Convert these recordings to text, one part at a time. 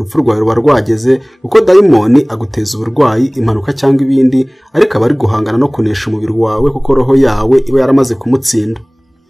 urupfu rwawe ruba rwageze kuko dayimoni aguteza uburwayi impanuka cyangwa ibindi ariko aba ari guhangana no kunesha umubiri wawe kuko roho yawe iba yaramaze kumutsinda.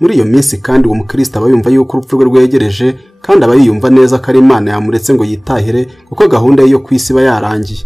Muri iyo minsi kandi uwo mukristo aba yumva yuko urupfu rwe rwegereje kandi aba yiyumva neza ko ari imana yamuretse ngo yitahire kuko gahunda ye yo ku isi iba yarangiye.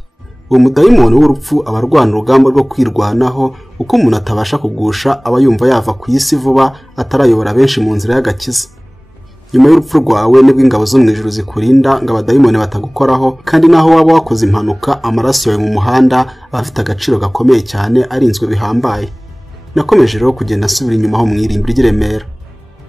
Uwo mudayimoni w'urupfu aba arwana urugamba rwo kwirwanaho uko umuntu atabasha kugusha aba yumva yava ku isi vuba atarayobora benshi mu nzira y'agakiza. Nyuma y'urupfu rwawe ni bwo ingabo zo mu ijuru zikurinda ngo abadayimoni batagukoraho kandi naho waba wakoze impanuka amaraso yawe mu muhanda aba afite agaciro gakomeye cyane arinzwe bihambaye. Nakomeje rero kugenda nsubira inyuma aho mu irimbi ry'i Remera.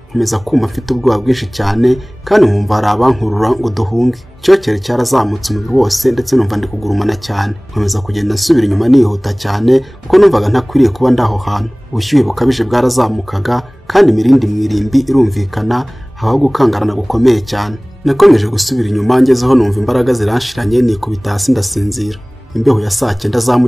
Nkomeza kumva mfite ubwoba bwinshi cyane kandi nkumva hari abankurura ngo duhunge. Icyokere cyarazamutse umubiri wose ndetse numva ndi kugurumana cyane. Nkomeza kugenda nsubira inyuma nihuta cyane kuko numvaga ntakwiriye kuba ndaho hantu. Ubushyuhe bukabije bwarazamukaga kandi imirindi mu irimbi irumvikana habaho gukangarana gukomeye cyane. Nakomeje gusubira inyuma ngezeho numva imbaraga ziranshiranye nikubita hasi ndasinzira. Imbeho ya saa cyenda za mu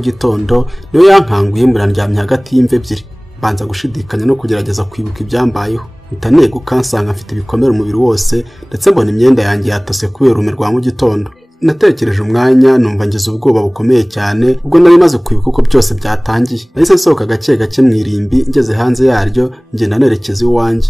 gitondo niyo yankanguye murandyamye hagati y'imva ebyiri. Mbanza gushidikanya no kugerageza kwibuka ibyambayeho. Mpita neguka nsanga mfite ibikomere umubiri wose ndetse mbona imyenda yanjye yatose kubera urume rwa mu gitondo. Natekereje umwanya numva ngize ubwoba bukomeye cyane ubwo nari maze kwibuka uko byose byatangiye. Nahise nsohoka gake gake mu irimbi ngeze hanze yaryo ngenda nerekeza iwanjye.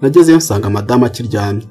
Nagezeyo nsanga madamu akiryamye.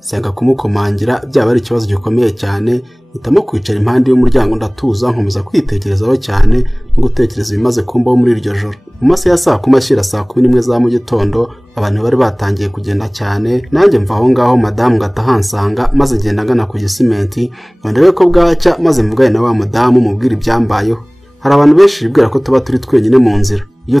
Nsanga kumukomangira byaba ari ikibazo gikomeye cyane mpitamo kwicara impande y'umuryango ndatuza nkomeza kwitekerezaho cyane no gutekereza ibimaze kumbaho muri iryo joro. Mu masaha ya saa kumi ashyira saa kumi n'imwe za mu gitondo abantu bari batangiye kugenda cyane. Nanjye mva aho ngaho madamu ngata hansanga maze ngenda ngana ku gisimenti ngo ndebe ko bwacya maze mvugane na wa mudamu mubwira ibyambayeho. Hari abantu benshi bibwira ko tuba turi twenyine mu nzira. Iyo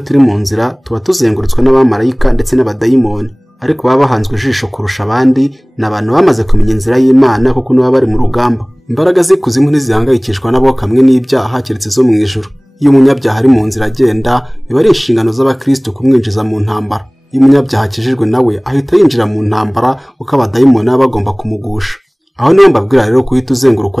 turi mu nzira tuba tuzengurutswe n'abamarayika ndetse n'abadayimoni. Ariko baba bahanzwe ijisho kurusha abandi ni abantu bamaze kumenya inzira y'imana kuko nibo bari mu rugamba. Imbaraga z'ikuzimu ntizihangayikishwa nabo kamwe n'ibyaha keretse zo mu ijuru. Iyo umunyabyaha ari mu nzira agenda biba ari inshingano z'abakristo kumwinjiza mu ntambara. Iyo umunyabyaha akijijwe nawe ahita yinjira mu ntambara kuko abadayimoni baba bagomba kumugusha. Aho ni ho mbabwira rero guhita uzengurukwa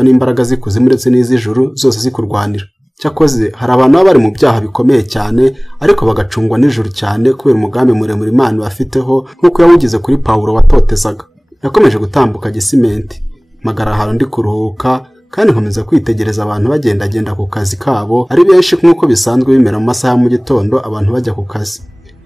n'imbaraga z'ikuzimu ndetse n'iz'ijuru zose zikurwanira. Cyakoze hari abantu baba bari mu byaha bikomeye cyane ariko bagacungwa nijoro cyane kubera umugambi muremure imana bafiteho nk'uko yawugize kuri pawulo watotezaga. Yakomeje gutambuka gisimenti. Magara ahantu ndi kuruhuka kandi nkomeza kwitegereza abantu bagendagenda ku kazi kabo ari benshi nk'uko bisanzwe bimera mu masaha ya mu gitondo abantu bajya ku kazi.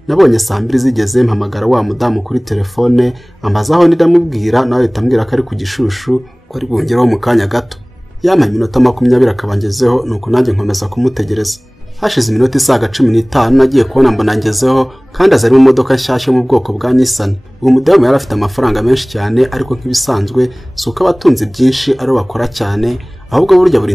Nabonye saa mbiri zigeze mpamagara wa mudamu kuri telefone ambaza aho ndamubwira nawe ahita ambwira ko ari ku gishushu ko ari bwongereho mu kanya gato. Yampaye iminota makumyabiri akaba ngezeho nuko nanjye nkomeza kumutegereza. Hashize iminota isaga cumi n'itanu nagiye kubona mbona ngezeho kandi aza ari mu modoka nshyashya mu bwoko bwa nisani uwo mudamu yari afite amafaranga menshi cyane ariko nk'ibisanzwe si uko abatunzi byinshi ari bo bakora cyane ahubwo burya buri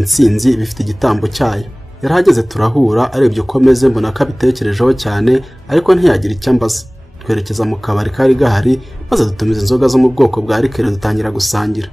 nsinzi bifite igitambo cyayo. Yari ahageze turahura arebye uko meze mbona ko abitekerejeho cyane ariko ntiyagira icyo ambaza. Twerekeza mu kabari kari gahari maze dutumiza inzoga zo mu bwoko bwa rikeri dutangira gusangira.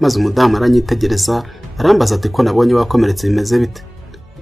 Maze umudamu aranyitegereza arambaza ati ko nabonye wakomeretse bimeze bite?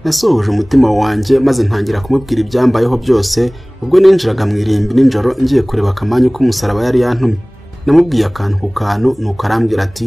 Nasuhuje umutima wanjye maze ntangira kumubwira ibyambayeho byose ubwo ninjiraga mu irimbi nijoro ngiye kureba akamanyu k'umusaraba yari yantumye. Namubwiye akantu ku kantu nuko arambwira ati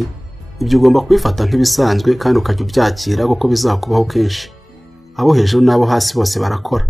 ibyo ugomba kubifata nk'ibisanzwe kandi ukajya ubyakira kuko bizakubaho kenshi. Abo hejuru n'abo hasi bose barakora.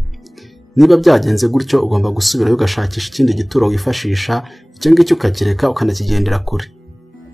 Niba byagenze gutyo ugomba gusubirayo ugashakisha ikindi gituro wifashisha icyo ngicyo ukakireka ukanakigendera kure.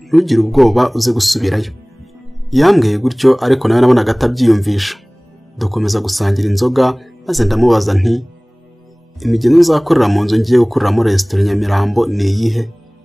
Ntugire ubwoba uze gusubirayo. Yambwiye gutyo ariko nawe nabonaga atabyiyumvisha. Dukomeza gusangira inzoga maze ndamubaza nti imigeno nzakorera mu nzu ngiye gukoreramo resitora nyamirambo ni iyihe?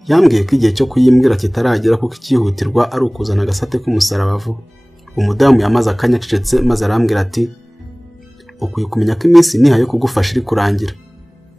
Yambwiye ko igihe cyo kuyimbwira kitaragera kuko icyihutirwa ari ukuzana agasate k'umusaraba vuba. Umudamu yamaze akanya acecetse maze arambwira ati ukwiye kumenya ko iminsi niha yo kugufasha iri kurangira.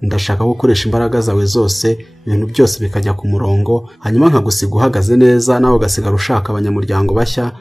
Ndashaka gukoresha imbaraga zawe zose ibintu byose bikajya ku murongo hanyuma nkagusiga uhagaze neza nawe ugasigara ushaka abanyamuryango bashya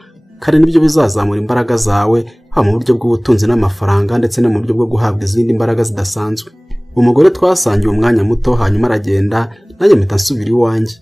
kandi ni byo bizazamura imbaraga zawe haba mu buryo bw'ubutunzi n'amafaranga ndetse no mu buryo bwo guhabwa izindi mbaraga zidasanzwe. Umugore twasangiye umwanya muto hanyuma aragenda nanjye mpita nsubira iwanjye.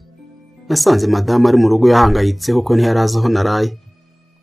Nasanze madamu ari mu rugo yahangayitse kuko ntiyari azi aho naraye.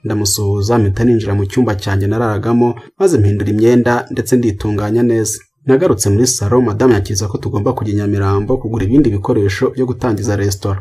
Ndamusuhuza mpita ninjira mu cyumba cyanjye nararagamo maze mpindura imyenda ndetse nditunganya neza. Nagarutse muri salo madamu yakiriza ko tugomba kujya i nyamirambo kugura ibindi bikoresho byo gutangiza resitora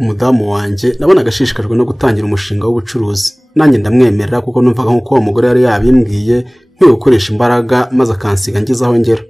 umudamu wanjye nabonaga ashishikajwe no gutangira umushinga w'ubucuruzi. Nanjye ndamwemerera kuko numvaga nk'uko uwo mugore yari yabimbwiye nkwiye gukoresha imbaraga maze akansiga ngeze aho ngera.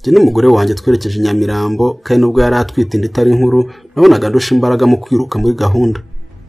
Njye n'umugore wanjye twerekeje nyamirambo kandi nubwo yari atwite inda itari nkuru nabonaga ndusha imbaraga mu kwiruka muri gahunda.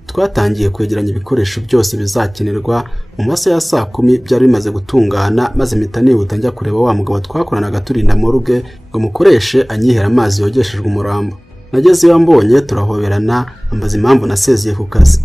Twatangiye kwegeranya ibikoresho byose bizakenerwa mu masaha ya saa kumi byari bimaze gutungana maze mpita nihuta njya kureba wa mugabo twakoranaga turinda moruge ngo mukoreshe anyihera amazi yogeshejwe umurambo. Nageze iyo mbonye turahoberana ambaza impamvu nasezeye ku kazi.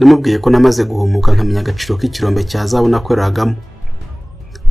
Namubwiye ko namaze guhumuka nkamenya agaciro k'ikirombe cya zabu nakoreragamo.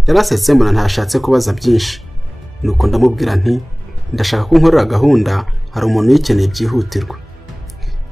Yarasetse mbona ntashatse kubaza byinshi. Nuko ndamubwira nti ndashaka ko nkorera gahunda hari umuntu uyikeneye byihutirwa.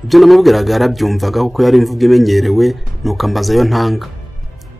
Ibyo namubwiraga yarabyumvaga kuko yari imvugo imenyerewe nuko ambaza yo ntanga.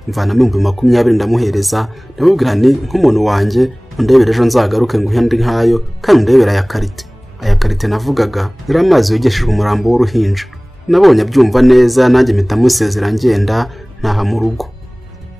Mvanamo ibihumbi makumyabiri ndamuhereza ndamubwira nti nk'umuntu wanjye undebere ejo nzagaruke ngo uhende nkayo kandi undebere aya karite. Aya karite navugaga yari amazi yogeshejwe umurambo w'uruhinja. Nabonye abyumva neza nanjye mpita musezera ngenda ntaha mu rugo.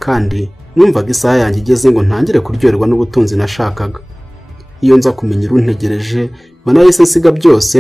Kandi numvaga isaha yanjye igeze ngo ntangire kuryoherwa n'ubutunzi nashakaga. Iyo nza kumenya iruntegereje mba nahise nsiga byose